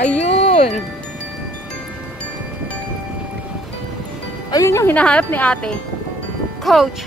Ayun! Ayun yung hinahanap ni ate. Coach.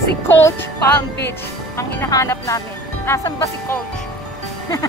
Si Coach Palm Beach. Ang hinahanap namin. Nasaan ba si Coach?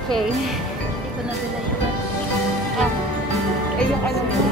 okay. Hindi ko nadala yung Ah, eh yung ano mo.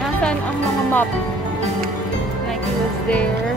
Nasaan ang mga map? There.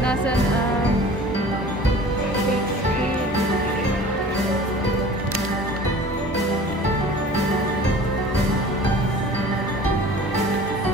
Nasaan ang State Street?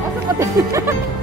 Asa pati?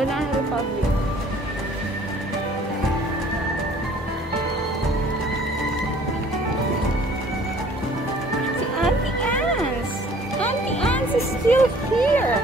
Banana Republic. Si Auntie Anne's. Auntie Anne's is still here.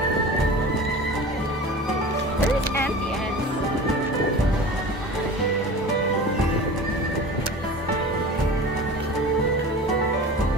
Where is Auntie Anne's?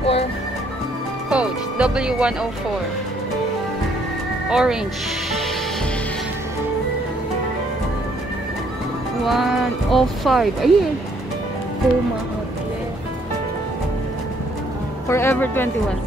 Or Coach W104. Orange. 105. Ayun. Puma Outlet. Forever 21.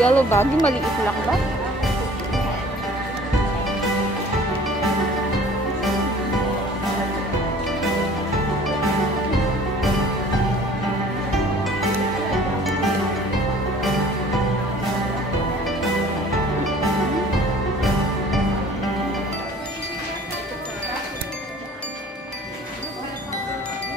Yellow baggy, maliit lang ba?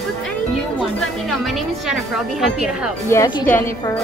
With anything, You just want let me know. My name is Jennifer. I'll be happy to help. Yes, Jennifer.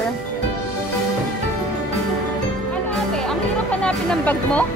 Ano ate, ang hirap hanapin ng bag mo?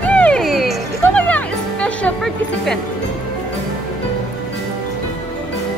Hey! Ikaw kaya ang special participant.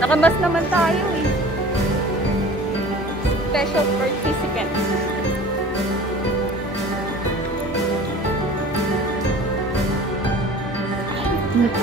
Nakamas naman tayo eh. Special participant.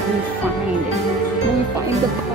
we find? it. we find the